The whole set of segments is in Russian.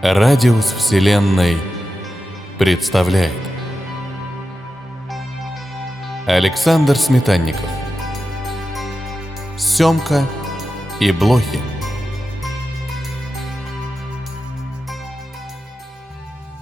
Радиус Вселенной представляет Александр Сметанников Семка и Блохи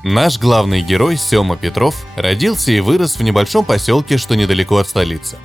Наш главный герой Сема Петров родился и вырос в небольшом поселке, что недалеко от столицы.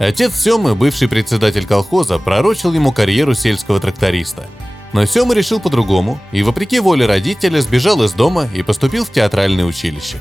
Отец Семы, бывший председатель колхоза, пророчил ему карьеру сельского тракториста. Но Сема решил по-другому и, вопреки воле родителя, сбежал из дома и поступил в театральное училище.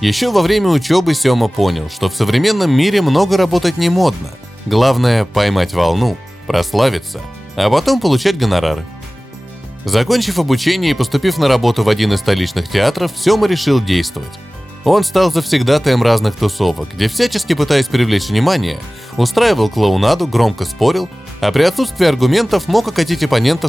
Еще во время учебы Сема понял, что в современном мире много работать не модно. Главное – поймать волну, прославиться, а потом получать гонорары – Закончив обучение и поступив на работу в один из столичных театров, Сёма решил действовать. Он стал завсегдатаем разных тусовок, где всячески пытаясь привлечь внимание, устраивал клоунаду, громко спорил, а при отсутствии аргументов мог окатить оппонента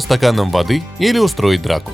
стаканом воды или устроить драку.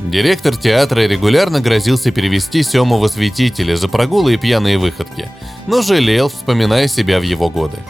Директор театра регулярно грозился перевести Сему в осветителя за прогулы и пьяные выходки, но жалел, вспоминая себя в его годы –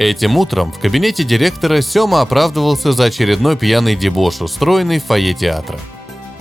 Этим утром в кабинете директора Сёма оправдывался за очередной пьяный дебош, устроенный в фойе театра.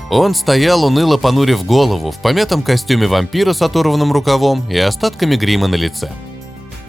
Он стоял уныло понурив голову в помятом костюме вампира с оторванным рукавом и остатками грима на лице.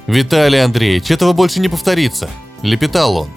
«Виталий Андреевич, этого больше не повторится», — лепетал он.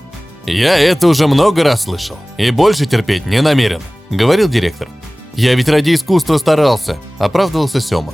«Я это уже много раз слышал и больше терпеть не намерен», — говорил директор. «Я ведь ради искусства старался», — оправдывался Сёма.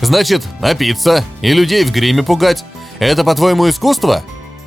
«Значит, напиться и людей в гриме пугать — это, по-твоему, искусство?»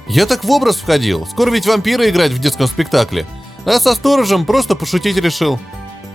Я так в образ входил. Скоро ведь вампира играть в детском спектакле. А со сторожем просто пошутить решил.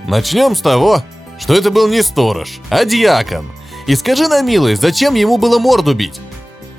Начнем с того, что это был не сторож, а дьякон. И скажи на милость, зачем ему было морду бить?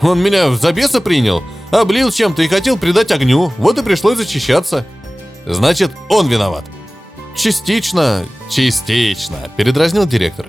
Он меня за беса принял, облил чем-то и хотел придать огню, вот и пришлось зачищаться. Значит, он виноват. Частично, частично, передразнил директор.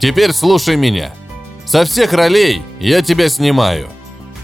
Теперь слушай меня. Со всех ролей я тебя снимаю.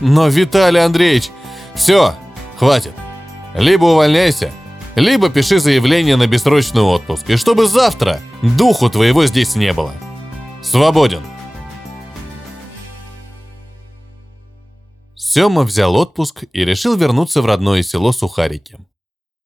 Но, Виталий Андреевич, все, хватит. Либо увольняйся, либо пиши заявление на бессрочный отпуск, и чтобы завтра духу твоего здесь не было. Свободен. Сема взял отпуск и решил вернуться в родное село Сухарики.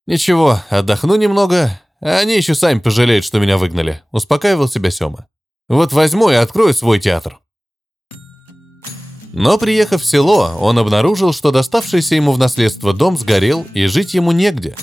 «Ничего, отдохну немного, они еще сами пожалеют, что меня выгнали», — успокаивал себя Сема. «Вот возьму и открою свой театр». Но приехав в село, он обнаружил, что доставшийся ему в наследство дом сгорел и жить ему негде.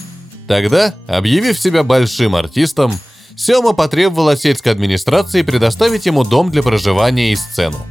Тогда, объявив себя большим артистом, Сема потребовал от сельской администрации предоставить ему дом для проживания и сцену.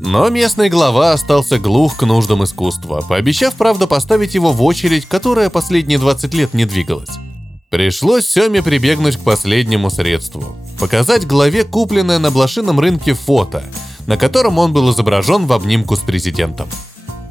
Но местный глава остался глух к нуждам искусства, пообещав, правда, поставить его в очередь, которая последние 20 лет не двигалась. Пришлось Семе прибегнуть к последнему средству – показать главе купленное на блошином рынке фото – на котором он был изображен в обнимку с президентом.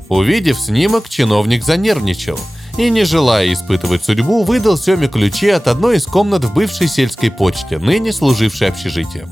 Увидев снимок, чиновник занервничал и, не желая испытывать судьбу, выдал Семе ключи от одной из комнат в бывшей сельской почте, ныне служившей общежитием.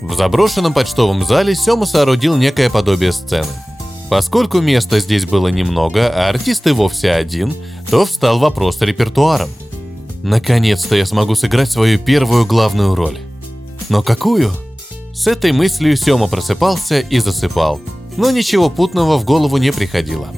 В заброшенном почтовом зале Сема соорудил некое подобие сцены. Поскольку места здесь было немного, а артист и вовсе один, то встал вопрос с репертуаром. Наконец-то я смогу сыграть свою первую главную роль. Но какую? С этой мыслью Сёма просыпался и засыпал, но ничего путного в голову не приходило.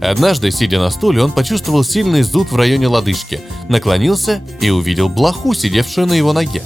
Однажды, сидя на стуле, он почувствовал сильный зуд в районе лодыжки, наклонился и увидел блоху, сидевшую на его ноге.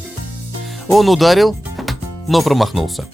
Он ударил, но промахнулся.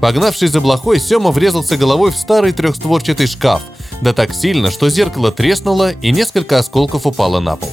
Погнавшись за блохой, Сёма врезался головой в старый трехстворчатый шкаф, да так сильно, что зеркало треснуло и несколько осколков упало на пол.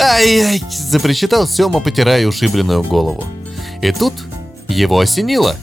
«Ай-яй!» – запричитал Сёма, потирая ушибленную голову. И тут его осенило.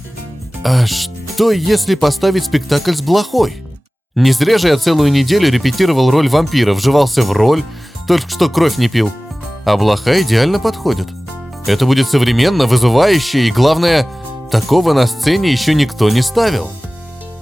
А что, если поставить спектакль с блохой? Не зря же я целую неделю репетировал роль вампира, вживался в роль, только что кровь не пил. А блоха идеально подходит. Это будет современно, вызывающе и, главное, такого на сцене еще никто не ставил.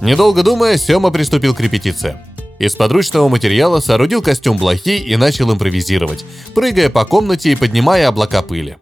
Недолго думая, Сема приступил к репетиции. Из подручного материала соорудил костюм блохи и начал импровизировать, прыгая по комнате и поднимая облака пыли.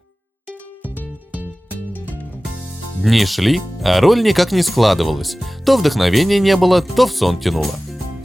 Дни шли, а роль никак не складывалась. То вдохновения не было, то в сон тянуло.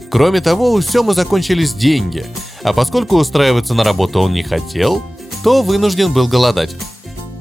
Кроме того, у Семы закончились деньги, а поскольку устраиваться на работу он не хотел, то вынужден был голодать.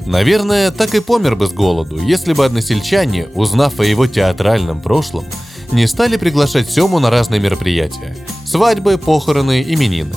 Наверное, так и помер бы с голоду, если бы односельчане, узнав о его театральном прошлом, не стали приглашать Сему на разные мероприятия – свадьбы, похороны, именины.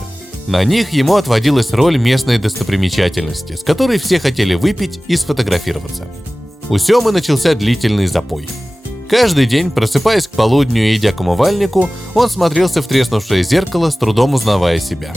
На них ему отводилась роль местной достопримечательности, с которой все хотели выпить и сфотографироваться. У Семы начался длительный запой. Каждый день, просыпаясь к полудню и идя к умывальнику, он смотрелся в треснувшее зеркало, с трудом узнавая себя.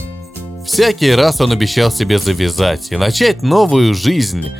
Всякий раз он обещал себе завязать и начать новую жизнь,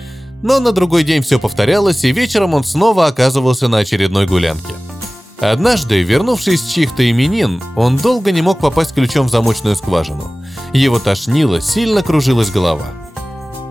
но на другой день все повторялось, и вечером он снова оказывался на очередной гулянке. Однажды, вернувшись с чьих-то именин, он долго не мог попасть ключом в замочную скважину. Его тошнило, сильно кружилась голова.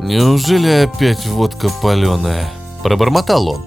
«Неужели опять водка паленая?» – пробормотал он.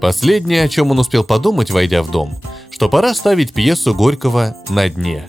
Последнее, о чем он успел подумать, войдя в дом, что пора ставить пьесу Горького на дне.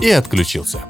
И отключился.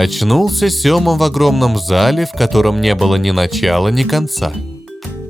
Очнулся Сёма в огромном зале, в котором не было ни начала, ни конца.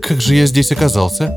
Как же я здесь оказался?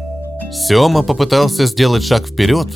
Сёма попытался сделать шаг вперед,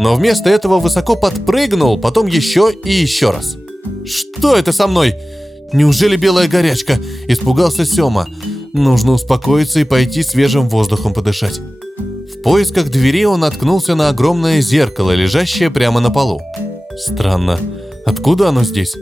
но вместо этого высоко подпрыгнул, потом еще и еще раз. «Что это со мной? Неужели белая горячка?» – испугался Сёма. «Нужно успокоиться и пойти свежим воздухом подышать». В поисках двери он наткнулся на огромное зеркало, лежащее прямо на полу. Странно, откуда оно здесь?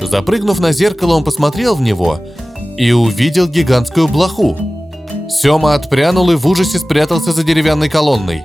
Запрыгнув на зеркало, он посмотрел в него и увидел гигантскую блоху. Сёма отпрянул и в ужасе спрятался за деревянной колонной.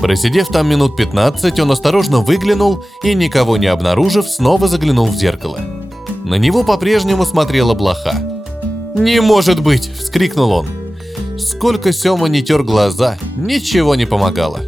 Просидев там минут 15, он осторожно выглянул и, никого не обнаружив, снова заглянул в зеркало. На него по-прежнему смотрела блоха. «Не может быть!» – вскрикнул он. Сколько Сёма не тер глаза, ничего не помогало.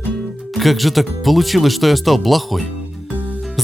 «Как же так получилось, что я стал блохой?»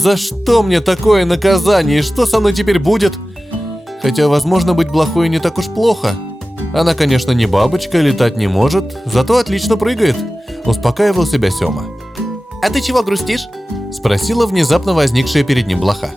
За что мне такое наказание? Что со мной теперь будет? Хотя, возможно, быть плохой не так уж плохо. Она, конечно, не бабочка, летать не может, зато отлично прыгает. Успокаивал себя Сёма. «А ты чего грустишь?» Спросила внезапно возникшая перед ним блоха.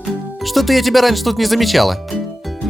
«Что-то я тебя раньше тут не замечала».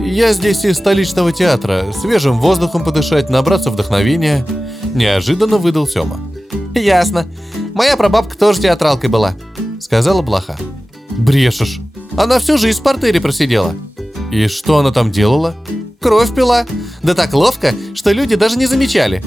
«Я здесь из столичного театра. Свежим воздухом подышать, набраться вдохновения». Неожиданно выдал Сёма. «Ясно. Моя прабабка тоже театралкой была», — сказала блоха. Брешешь. Она всю жизнь в портере просидела. И что она там делала? Кровь пила. Да так ловко, что люди даже не замечали.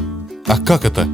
А как это?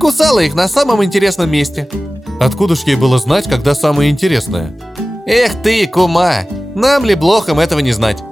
Кусала их на самом интересном месте. Откуда ж ей было знать, когда самое интересное? Эх ты, кума, нам ли блохам этого не знать?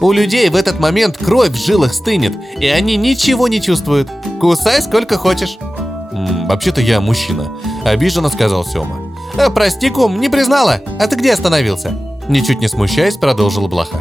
У людей в этот момент кровь в жилах стынет, и они ничего не чувствуют. Кусай сколько хочешь. М, вообще-то я мужчина, обиженно сказал Сёма. «Э, «Прости, кум, не признала. А ты где остановился?» Ничуть не смущаясь, продолжила Блоха.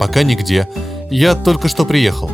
«Пока нигде. Я только что приехал».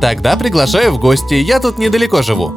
«Тогда приглашаю в гости, я тут недалеко живу».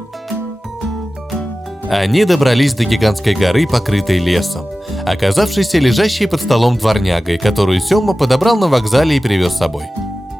Они добрались до гигантской горы, покрытой лесом, оказавшейся лежащей под столом дворнягой, которую Сёма подобрал на вокзале и привез с собой.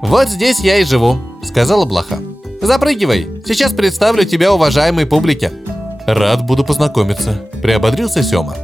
«Вот здесь я и живу», — сказала Блоха. «Запрыгивай, сейчас представлю тебя уважаемой публике». «Рад буду познакомиться», — приободрился Сёма.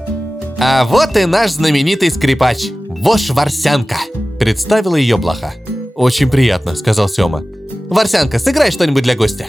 «А вот и наш знаменитый скрипач, Вош Варсянка», — представила ее блоха. «Очень приятно», — сказал Сёма. «Варсянка, сыграй что-нибудь для гостя».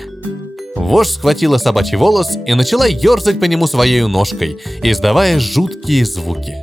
Вож схватила собачий волос и начала ерзать по нему своей ножкой, издавая жуткие звуки.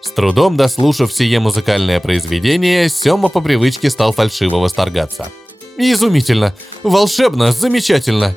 С трудом дослушав сие музыкальное произведение, Сёма по привычке стал фальшиво восторгаться – Изумительно, волшебно, замечательно.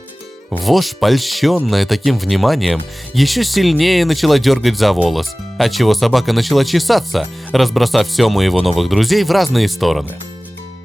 Вож, польщенная таким вниманием, еще сильнее начала дергать за волос, отчего собака начала чесаться, разбросав Сему и его новых друзей в разные стороны.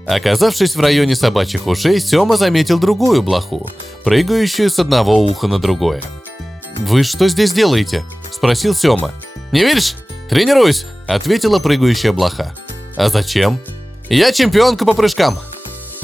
Оказавшись в районе собачьих ушей, Сема заметил другую блоху, прыгающую с одного уха на другое. «Вы что здесь делаете?» – спросил Сема. «Не видишь? Тренируюсь!» – ответила прыгающая блоха. «А зачем?» «Я чемпионка по прыжкам!»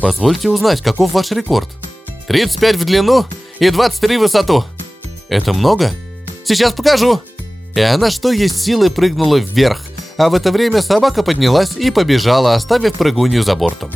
Позвольте узнать, каков ваш рекорд? 35 в длину и 23 в высоту. Это много? Сейчас покажу. И она что есть силы прыгнула вверх, а в это время собака поднялась и побежала, оставив прыгунью за бортом.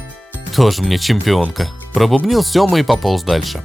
Тоже мне чемпионка. Пробубнил Сёма и пополз дальше.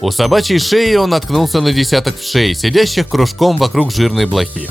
У собачьей шеи он наткнулся на десяток в шеи, сидящих кружком вокруг жирной блохи.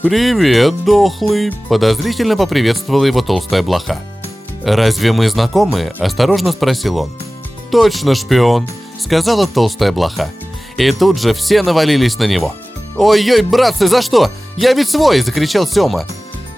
«Привет, дохлый!» – подозрительно поприветствовала его толстая блоха. «Разве мы знакомы?» – осторожно спросил он. «Точно шпион», – сказала толстая блоха. И тут же все навалились на него. «Ой-ой, братцы, за что? Я ведь свой!» – закричал Сёма.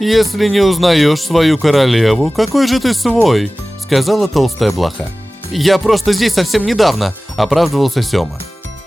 «Если не узнаешь свою королеву, какой же ты свой?» – сказала толстая блоха. Я просто здесь совсем недавно», — оправдывался Сёма.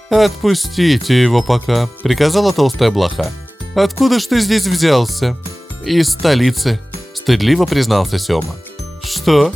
«Отпустите его пока», — приказала толстая блоха. «Откуда ж ты здесь взялся?» «Из столицы», — стыдливо признался Сёма. «Что?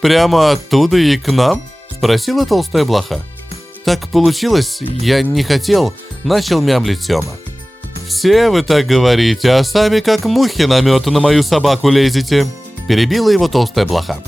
Прямо оттуда и к нам?» — спросила толстая блоха. «Так получилось, я не хотел», — начал мямлить Сёма. «Все вы так говорите, а сами как мухи на мед на мою собаку лезете», — перебила его толстая блоха.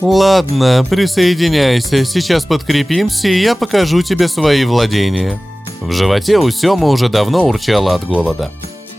«Ладно, присоединяйся, сейчас подкрепимся, и я покажу тебе свои владения». В животе у Сёмы уже давно урчало от голода.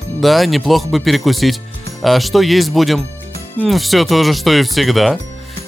«Да, неплохо бы перекусить. А что есть будем?» «Все то же, что и всегда.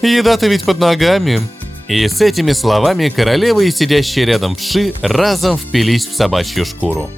Еда-то ведь под ногами». И с этими словами королева и сидящие рядом вши разом впились в собачью шкуру.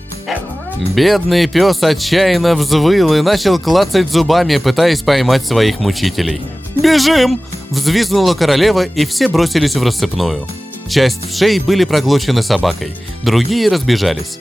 Бедный пес отчаянно взвыл и начал клацать зубами, пытаясь поймать своих мучителей. «Бежим!» – взвизгнула королева, и все бросились в рассыпную. Часть вшей были проглочены собакой, другие разбежались.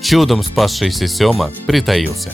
Чудом спасшийся Сёма притаился.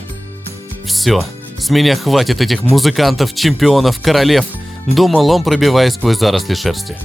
«Все, с меня хватит этих музыкантов, чемпионов, королев!» – думал он, пробиваясь сквозь заросли шерсти.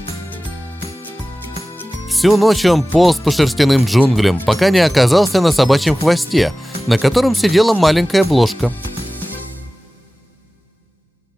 Всю ночь он полз по шерстяным джунглям, пока не оказался на собачьем хвосте, на котором сидела маленькая бложка.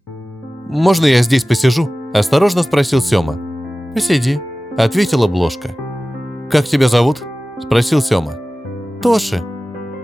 «Можно я здесь посижу?» – осторожно спросил Сёма. «Посиди», – ответила бложка. «Как тебя зовут?» – спросил Сёма. «Тоши».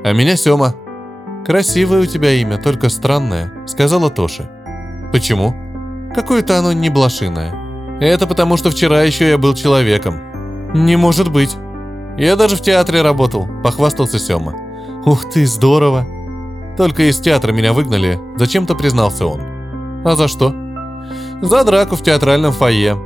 «А меня Сёма». «Красивое у тебя имя, только странное», – сказала Тоши. «Почему?» «Какое-то оно не блошиное». «Это потому, что вчера еще я был человеком», «Не может быть. Я даже в театре работал», — похвастался Сёма. «Ух ты, здорово!» «Только из театра меня выгнали», — зачем-то признался он. «А за что?» «За драку в театральном фойе».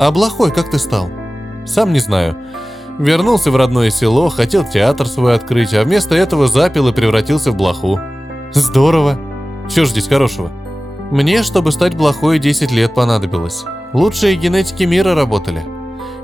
«А плохой как ты стал?» «Сам не знаю. Вернулся в родное село, хотел театр свой открыть, а вместо этого запил и превратился в блоху». «Здорово!» «Чё ж здесь хорошего?» «Мне, чтобы стать блохой, 10 лет понадобилось. Лучшие генетики мира работали»,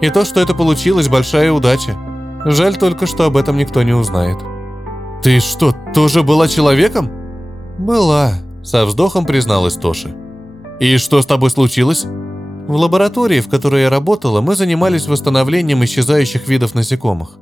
и то, что это получилось, большая удача. Жаль только, что об этом никто не узнает. «Ты что, тоже была человеком?» «Была», — со вздохом призналась Тоша. «И что с тобой случилось?» В лаборатории, в которой я работала, мы занимались восстановлением исчезающих видов насекомых.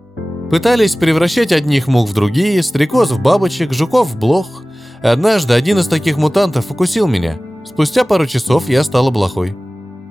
Пытались превращать одних мух в другие, стрекоз в бабочек, жуков в блох. Однажды один из таких мутантов укусил меня. Спустя пару часов я стала блохой.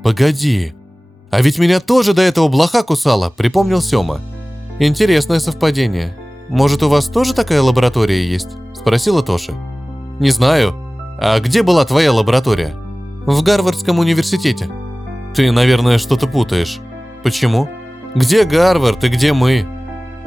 «Погоди, «А ведь меня тоже до этого блоха кусала», — припомнил Сёма. «Интересное совпадение. Может, у вас тоже такая лаборатория есть?» — спросила Тоша. «Не знаю. А где была твоя лаборатория?» «В Гарвардском университете». «Ты, наверное, что-то путаешь». «Почему?» «Где Гарвард и где мы?»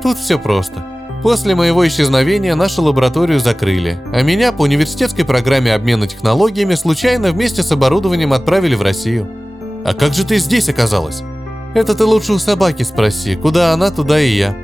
«Тут все просто. После моего исчезновения нашу лабораторию закрыли, а меня по университетской программе обмена технологиями случайно вместе с оборудованием отправили в Россию. А как же ты здесь оказалась? Это ты лучше у собаки спроси. Куда она, туда и я.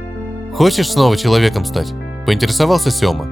Хочешь снова человеком стать? Поинтересовался Сёма.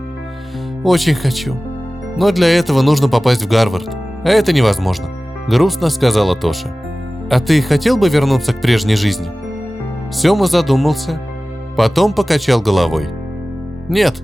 Очень хочу. Но для этого нужно попасть в Гарвард. А это невозможно. Грустно сказала Тоша. А ты хотел бы вернуться к прежней жизни? Сёма задумался, потом покачал головой. Нет.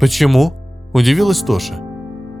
Почему? Удивилась Тоша.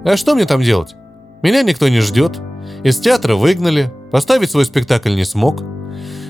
А что мне там делать? Меня никто не ждет. Из театра выгнали, Поставить свой спектакль не смог.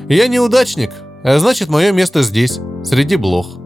Я неудачник, а значит мое место здесь, среди блох.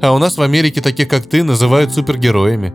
А у нас в Америке таких, как ты, называют супергероями.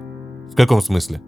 В каком смысле?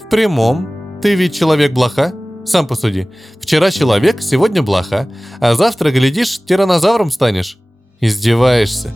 В прямом. Ты ведь человек-блоха? Сам посуди. Вчера человек, сегодня блоха, а завтра, глядишь, тиранозавром станешь. Издеваешься.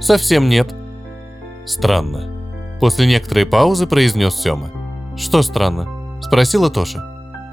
Совсем нет. Странно. После некоторой паузы произнес Сёма. Что странно? Спросила Тоша.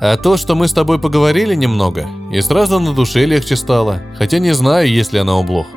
А то, что мы с тобой поговорили немного, и сразу на душе легче стало, хотя не знаю, есть ли она у блох.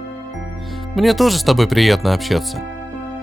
Мне тоже с тобой приятно общаться.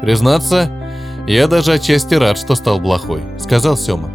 Признаться, я даже отчасти рад, что стал блохой, сказал Сёма.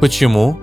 Почему?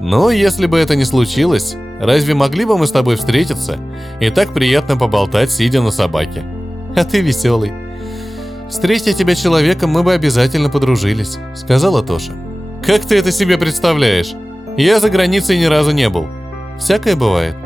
Ну, если бы это не случилось, разве могли бы мы с тобой встретиться и так приятно поболтать, сидя на собаке? А ты веселый. Встретя тебя человеком, мы бы обязательно подружились, сказала Тоша. Как ты это себе представляешь? Я за границей ни разу не был. Всякое бывает.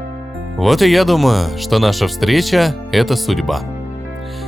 Вот и я думаю, что наша встреча – это судьба.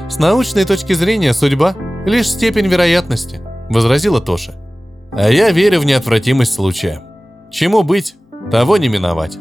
С научной точки зрения судьба – лишь степень вероятности, возразила Тоша. А я верю в неотвратимость случая. Чему быть, того не миновать.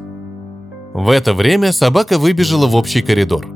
В это время собака выбежала в общий коридор.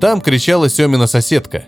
Там кричала Семина соседка.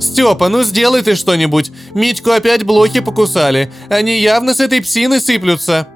«Степа, ну сделай ты что-нибудь! Митьку опять блохи покусали! Они явно с этой псины сыплются!»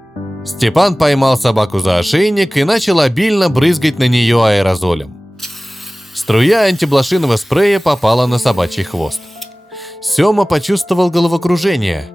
Степан поймал собаку за ошейник и начал обильно брызгать на нее аэрозолем. Струя антиблошиного спрея попала на собачий хвост. Сема почувствовал головокружение.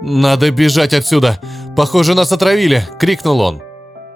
«Надо бежать отсюда! Похоже, нас отравили!» — крикнул он.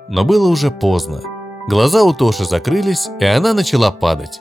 Но было уже поздно. Глаза у Тоши закрылись, и она начала падать.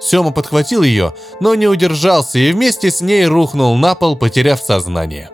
Сема подхватил ее, но не удержался и вместе с ней рухнул на пол, потеряв сознание.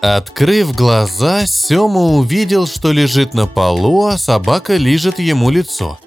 Открыв глаза, Сема увидел, что лежит на полу, а собака лижет ему лицо.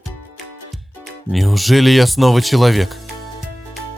«Неужели я снова человек?»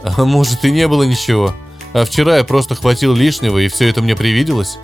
«А может и не было ничего, а вчера я просто хватил лишнего, и все это мне привиделось?»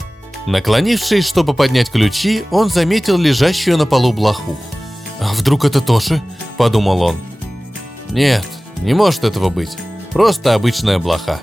Наклонившись, чтобы поднять ключи, он заметил лежащую на полу блоху. «А вдруг это Тоши?» – подумал он. «Нет, не может этого быть. Просто обычная блоха».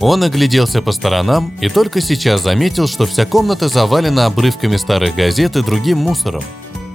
Он огляделся по сторонам и только сейчас заметил, что вся комната завалена обрывками старых газет и другим мусором.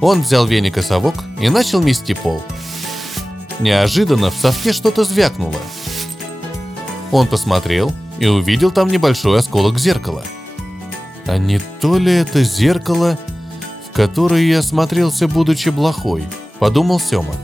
Он взял веник и совок и начал мести пол. Неожиданно в совке что-то звякнуло. Он посмотрел и увидел там небольшой осколок зеркала – а не то ли это зеркало, в которое я смотрелся, будучи блохой, подумал Сема.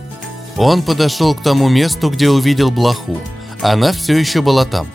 Он подошел к тому месту, где увидел блоху. Она все еще была там.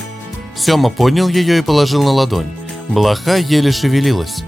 Сема поднял ее и положил на ладонь. Блоха еле шевелилась.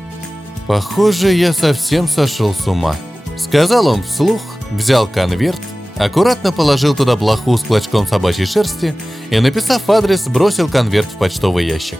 «Похоже, я совсем сошел с ума», — сказал он вслух, взял конверт, аккуратно положил туда блоху с клочком собачьей шерсти и, написав адрес, бросил конверт в почтовый ящик.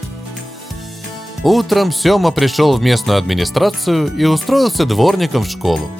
Утром Сёма пришел в местную администрацию и устроился дворником в школу.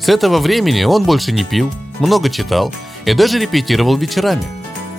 С этого времени он больше не пил, много читал и даже репетировал вечерами.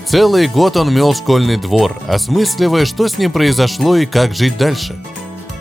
Целый год он мел школьный двор, осмысливая, что с ним произошло и как жить дальше.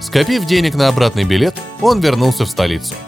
Скопив денег на обратный билет, он вернулся в столицу –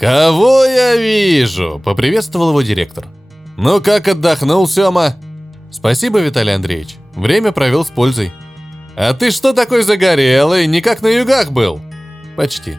«Кого я вижу?» – поприветствовал его директор. «Ну как отдохнул, Сёма?» «Спасибо, Виталий Андреевич. Время провел с пользой». «А ты что такой загорелый? Не как на югах был?» «Почти».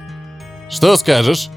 «Что скажешь?»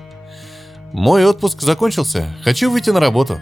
«Мой отпуск закончился. Хочу выйти на работу».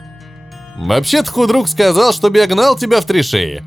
«Вообще-то худрук сказал, чтобы я гнал тебя в три шеи.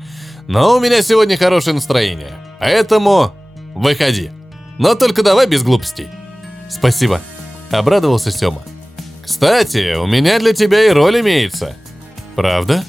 Но у меня сегодня хорошее настроение. Поэтому выходи. Но только давай без глупостей». «Спасибо», — обрадовался Сёма. «Кстати, у меня для тебя и роль имеется». «Правда?»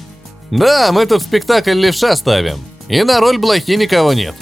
«Да, мы тут спектакль левша ставим, и на роль блохи никого нет.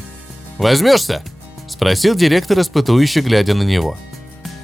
Возьмешься?» — спросил директор, испытующий, глядя на него.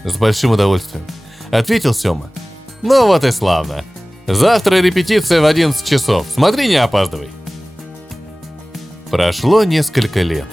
«С большим удовольствием», — ответил Сёма. «Ну вот и славно. Завтра репетиция в 11 часов. Смотри, не опаздывай». Прошло несколько лет.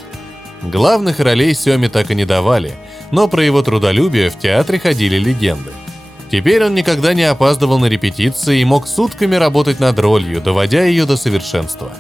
Главных ролей Сёме так и не давали — но про его трудолюбие в театре ходили легенды. Теперь он никогда не опаздывал на репетиции и мог сутками работать над ролью, доводя ее до совершенства.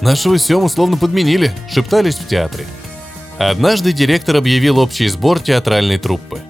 «Нашего Сему словно подменили», — шептались в театре. Однажды директор объявил общий сбор театральной труппы.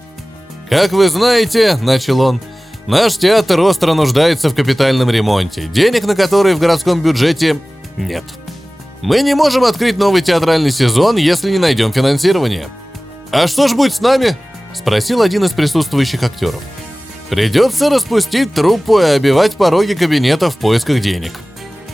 «Как вы знаете», — начал он, — «наш театр остро нуждается в капитальном ремонте, денег на который в городском бюджете нет. Мы не можем открыть новый театральный сезон, если не найдем финансирование. «А что ж будет с нами?» – спросил один из присутствующих актеров. «Придется распустить труппу и обивать пороги кабинета в поисках денег.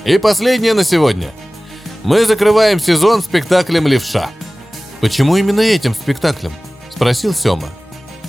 И последнее на сегодня. Мы закрываем сезон спектаклем «Левша». «Почему именно этим спектаклем?» – спросил Сёма.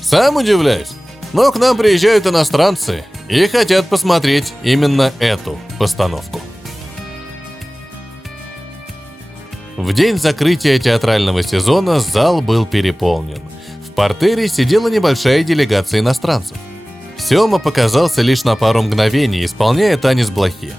«Сам удивляюсь. Но к нам приезжают иностранцы и хотят посмотреть именно эту постановку». В день закрытия театрального сезона зал был переполнен. В портере сидела небольшая делегация иностранцев. Сёма показался лишь на пару мгновений, исполняя танец блохи.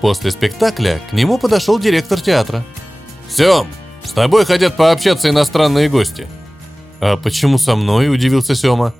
После спектакля к нему подошел директор театра. «Сём, с тобой хотят пообщаться иностранные гости». «А почему со мной?» – удивился Сёма.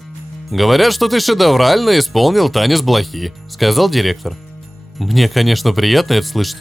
«Говорят, что ты шедеврально исполнил танец блохи», – сказал директор. «Мне, конечно, приятно это слышать,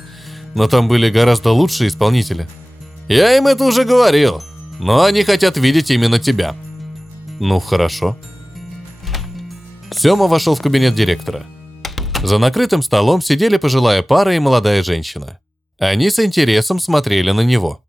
но там были гораздо лучшие исполнители». Я им это уже говорил, но они хотят видеть именно тебя. Ну, хорошо. Сема вошел в кабинет директора. За накрытым столом сидели пожилая пара и молодая женщина. Они с интересом смотрели на него.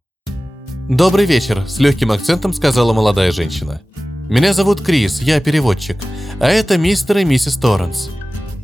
«Добрый вечер», — с легким акцентом сказала молодая женщина. «Меня зовут Крис, я переводчик, а это мистер и миссис Торренс».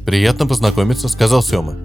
«Приятно познакомиться», — сказал Сема.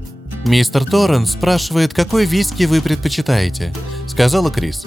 «Мистер Торренс спрашивает, какой виски вы предпочитаете», — сказала Крис.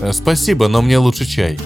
«Э, «Спасибо, но мне лучше чай».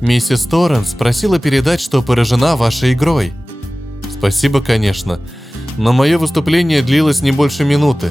«Миссис Торренс просила передать, что поражена вашей игрой». «Спасибо, конечно, но мое выступление длилось не больше минуты».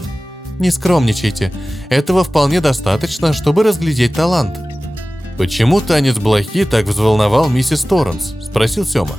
«Не скромничайте, этого вполне достаточно, чтобы разглядеть талант». «Почему танец блохи так взволновал миссис Торренс?» – спросил Сёма.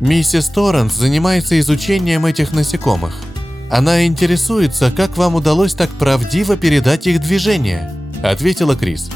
«Миссис Торренс занимается изучением этих насекомых. Она интересуется, как вам удалось так правдиво передать их движение», – ответила Крис.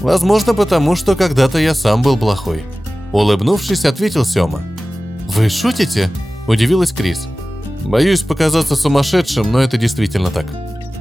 «Возможно, потому что когда-то я сам был блохой». Улыбнувшись, ответил Сёма. «Вы шутите?» – удивилась Крис. «Боюсь показаться сумасшедшим, но это действительно так».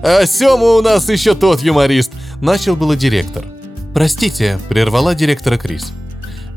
«А Сёма у нас еще тот юморист!» – начал было директор – «Простите», — прервала директора Крис.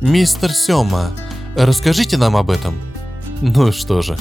«Мистер Сёма, расскажите нам об этом». Ну что же.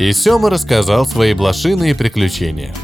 И Сёма рассказал свои блошиные приключения.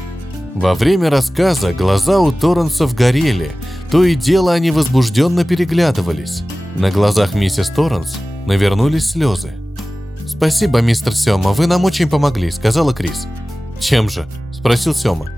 Во время рассказа глаза у Торренсов горели, то и дело они возбужденно переглядывались. На глазах миссис Торренс навернулись слезы. «Спасибо, мистер Сёма, вы нам очень помогли», — сказала Крис. «Чем же?» — спросил Сёма.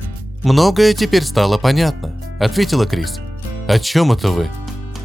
«Многое теперь стало понятно», — ответила Крис. «О чем это вы?»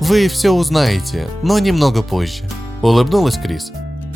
«Вы все узнаете, но немного позже», — улыбнулась Крис.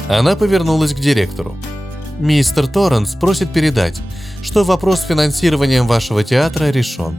Она повернулась к директору. «Мистер Торренс просит передать, что вопрос с финансированием вашего театра решен.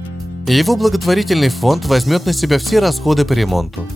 Его благотворительный фонд возьмет на себя все расходы по ремонту.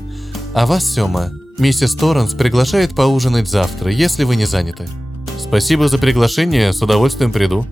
А вас, Сёма, миссис Торренс приглашает поужинать завтра, если вы не заняты». «Спасибо за приглашение, с удовольствием приду».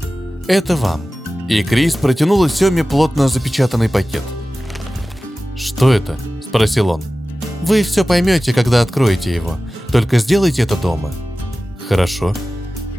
«Это вам». И Крис протянула Сёме плотно запечатанный пакет – «Что это?» – спросил он. «Вы все поймете, когда откроете его. Только сделайте это дома». «Хорошо».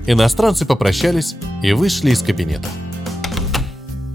Иностранцы попрощались и вышли из кабинета.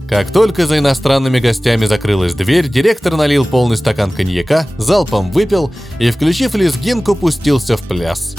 Как только за иностранными гостями закрылась дверь, директор налил полный стакан коньяка, залпом выпил и, включив лезгинку, пустился в пляс.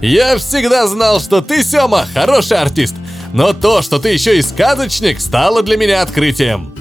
«Я всегда знал, что ты, Сёма, хороший артист, но то, что ты еще и сказочник, стало для меня открытием!»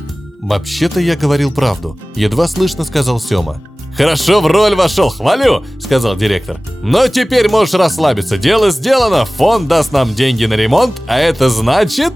«Вообще-то я говорил правду», — едва слышно сказал Сёма. «Хорошо в роль вошел, хвалю!» — сказал директор. «Но теперь можешь расслабиться, дело сделано, фонд даст нам деньги на ремонт, а это значит...»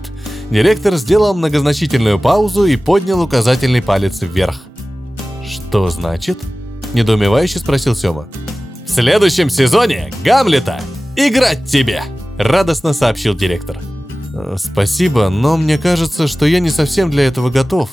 Директор сделал многозначительную паузу и поднял указательный палец вверх. «Что значит?» – недоумевающе спросил Сёма. «В следующем сезоне Гамлета играть тебе!» – радостно сообщил директор. «Э, «Спасибо, но мне кажется, что я не совсем для этого готов»,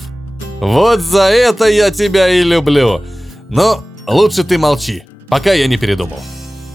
вот за это я тебя и люблю. Но лучше ты молчи, пока я не передумал.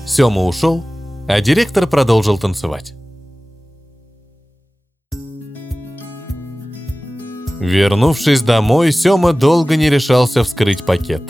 Сёма ушел, а директор продолжил танцевать. Вернувшись домой, Сёма долго не решался вскрыть пакет.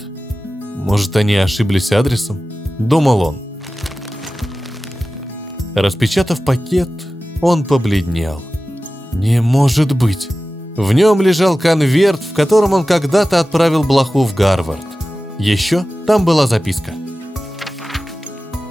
Может, они ошиблись адресом? Думал он. Распечатав пакет, он побледнел. Не может быть. В нем лежал конверт, в котором он когда-то отправил блоху в Гарвард. Еще там была записка.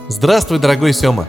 «Здравствуй, дорогой Сёма.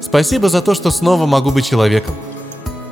Спасибо за то, что снова могу быть человеком.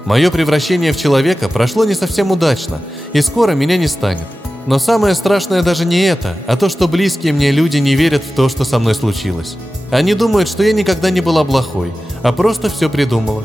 Мое превращение в человека прошло не совсем удачно, и скоро меня не станет. Но самое страшное даже не это, а то, что близкие мне люди не верят в то, что со мной случилось. Они думают, что я никогда не была плохой, а просто все придумала.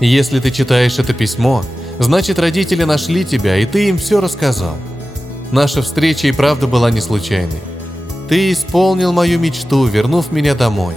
Если ты читаешь это письмо, Значит, родители нашли тебя, и ты им все рассказал. Наша встреча и правда была не случайной. Ты исполнил мою мечту, вернув меня домой.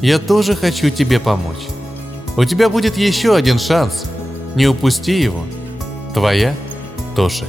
Я тоже хочу тебе помочь. У тебя будет еще один шанс. Не упусти его. Твоя Тоша.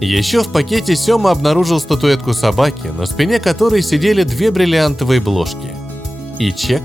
Еще в пакете Сёма обнаружил статуэтку собаки, на спине которой сидели две бриллиантовые бложки. И чек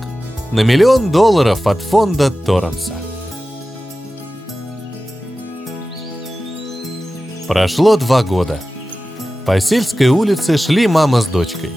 на миллион долларов от фонда Торренса. Прошло два года. По сельской улице шли мама с дочкой.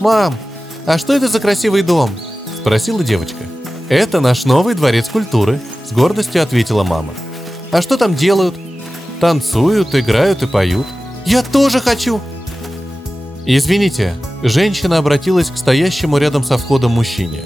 «Мам, а что это за красивый дом?» – спросила девочка. «Это наш новый дворец культуры», – с гордостью ответила мама. «А что там делают?» «Танцуют, играют и поют». «Я тоже хочу!» «Извините», – Женщина обратилась к стоящему рядом со входом мужчине.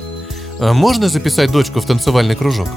«А «Можно записать дочку в танцевальный кружок?»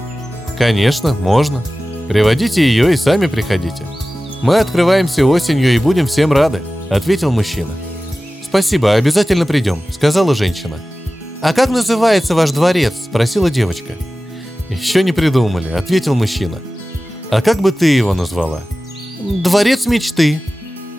«Конечно, можно. Приводите ее и сами приходите. Мы открываемся осенью и будем всем рады», — ответил мужчина. «Спасибо, обязательно придем», — сказала женщина. «А как называется ваш дворец?» — спросила девочка. «Еще не придумали», — ответил мужчина. «А как бы ты его назвала?» «Дворец мечты».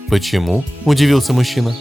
«Почему?» — удивился мужчина.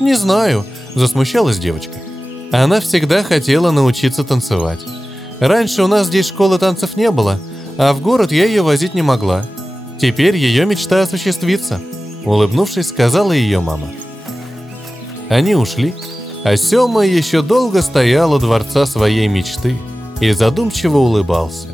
«Не знаю», — засмущалась девочка. Она всегда хотела научиться танцевать. Раньше у нас здесь школы танцев не было, а в город я ее возить не могла. Теперь ее мечта осуществится», — улыбнувшись, сказала ее мама. Они ушли, а Сема еще долго стоял у дворца своей мечты и задумчиво улыбался.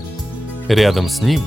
Рядом с ним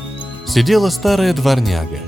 сидела старая дворняга,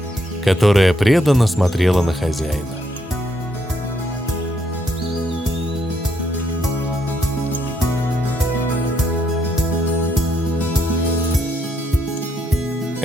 которая преданно смотрела на хозяина.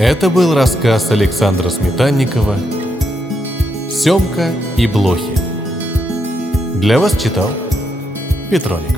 Это был рассказ Александра Сметанникова «Семка и блохи». Для вас читал Петроник.